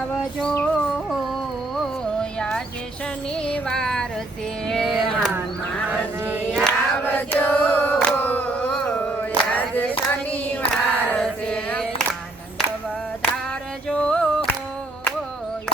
આવજો આજે શનિવાર છે. હનુમાનજી આવજો આજે શનિવાર છે. આનંદ વધારજો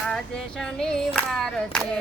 આજે શનિવાર છે.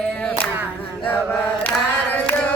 આનંદ વધારજો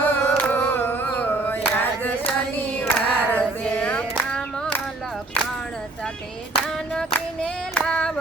આજે શનિવાર છે. રામ લક્ષ્મણ સાથે જાનકીને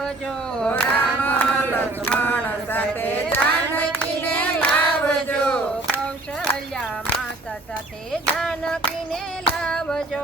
લાવજો રામ લક્ષ્મણ સાથે જાનકીને લાવજો. કૌશલ્યા માતા સાથે જાનકીને લાવજો.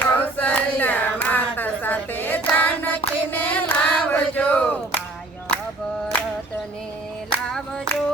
કૌશલ્યા માતા સાથે જાનકીને લાવજો. ભાય ભરતને લાવજો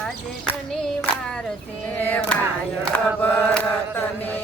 આજે શનિવાર છે. ભાઈ ભરતને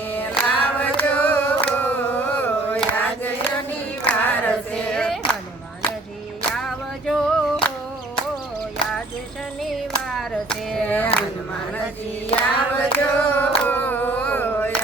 આવજો.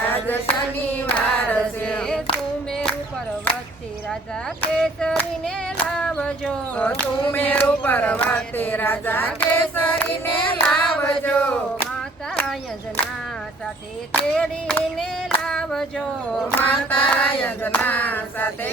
આજ શનિવાર છે. સુમેરુ પર્વતથી રાજા કેસરીને લાવજો. સુમેરુ પર્વતે રાજા કેસરીને લાવજો. માતા યજના સાથે તેડીને લાવજો. માતા યજના સાથે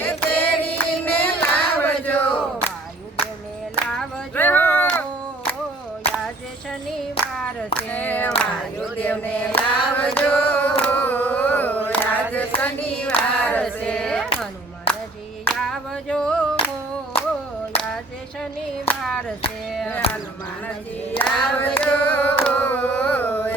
હનુમાનજી આવજો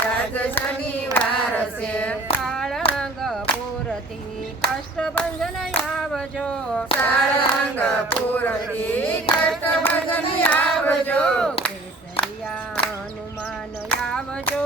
આજ શનિવાર છે. સાળંગપુરથી કષ્ટભંજન આવજો. સાળંગપુરથી કષ્ટભંજન આવજો. કેસરિયા હનુમાન આવજો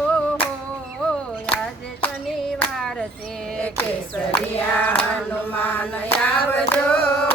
આજે શનિવાર છે. કેસરિયા હનુમાન આવજો.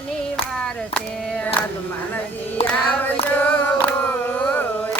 શનિવાર છે. હનુમાનજી આવજો.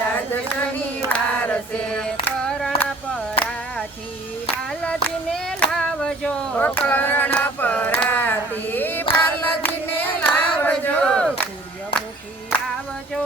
આજ શનિવાર છે. કરણ પરાથી બાલાજીને લાવજો. કરણ પરાથી બાલાજીને લાવજો. સૂર્યમુખી આવજો.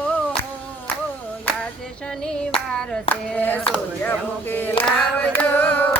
આજ શનિવાર છે. સૂર્યમુખી લાવજો.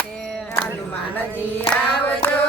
શનિવાર હનુમાનજી આવજો.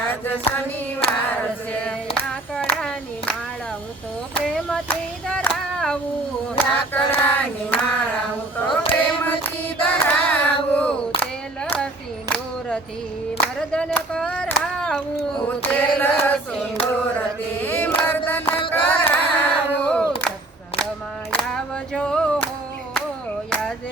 આજ શનિવાર છે. આકડાની માળા હું તો પ્રેમથી ધરાવું. લાકડાની માળા હું તો પ્રેમથી ધરાવું. તેલ સિંદૂરથી મર્દન કરાવું. તેલ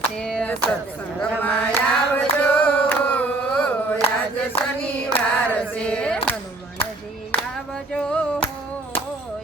છે સત્સંગમાં આવજો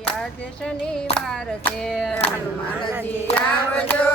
આજ શનિવાર છે હનુમાનજી આવજો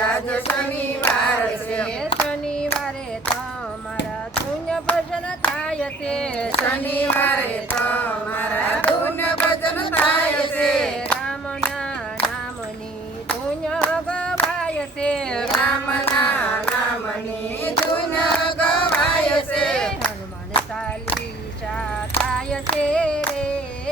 આજ શનિવાર છે શનિવારે તમારા શૂન્ય ભજન થાય છે. શનિવારે તો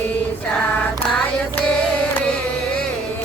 ચાલીસા થાય છે રે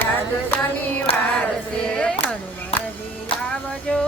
આજ શનિવાર છે. હનુમાનજી આવજો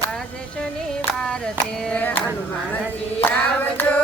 યાદ શનિવાર છે. હનુમાનજી આવજો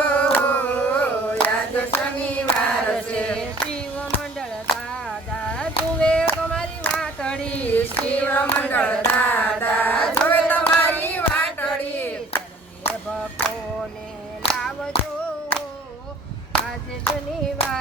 આજ શનિવાર છે. શિવ મંડળ દાદા તુવે તમારી વાતડી. શિવ મંડળ દાદા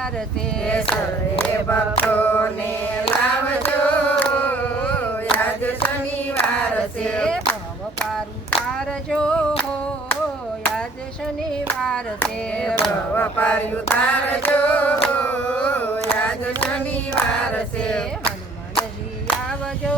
છે સર્વે ભક્તોને લાવજો. આજ શનિવાર છે. ભવ પારું તારજો આજે શનિવાર છે. ભવ પાર ઉતારજો આજ શનિવાર છે. હનુમાનજી આવજો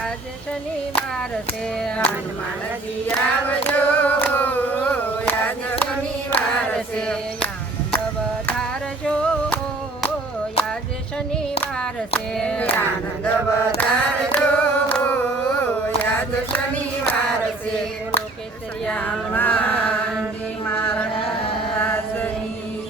આજે શનિવાર છે. હનુમાનજી આવજો આજ શનિવાર છે. છે આનંદ વધારજો યાદ શનિવાર છે. કેસરિયા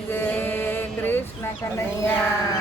જય. કૃષ્ણ કનૈયા.